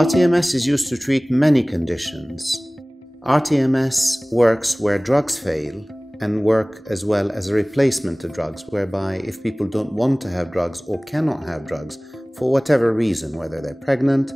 RTMS is used to treat many conditions. RTMS works where drugs fail and work as well as a replacement to drugs, whereby if people don't want to have drugs or cannot have drugs for whatever reason, whether they're pregnant,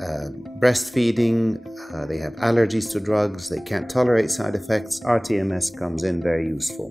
uh, breastfeeding, uh, they have allergies to drugs, they can't tolerate side effects, RTMS comes in very useful.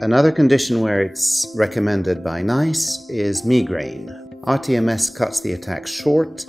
Another condition where it's recommended by NICE is migraine. RTMS cuts the attack short,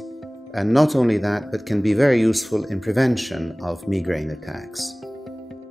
and not only that, but can be very useful in prevention of migraine attacks.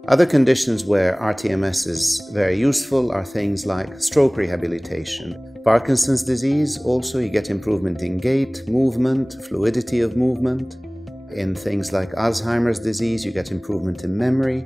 Other conditions where RTMS is very useful are things like stroke rehabilitation. Parkinson's disease, also you get improvement in gait, movement, fluidity of movement. In things like Alzheimer's disease, you get improvement in memory.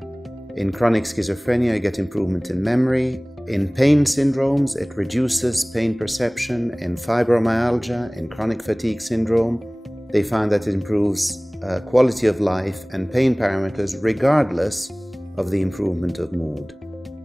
In chronic schizophrenia, you get improvement in memory. In pain syndromes, it reduces pain perception. In fibromyalgia, in chronic fatigue syndrome, they found that it improves uh, quality of life and pain parameters regardless of the improvement of mood.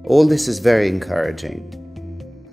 All this is very encouraging,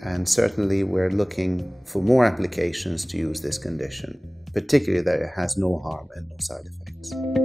and certainly we're looking for more applications to use this condition, particularly that it has no harm and no side effects.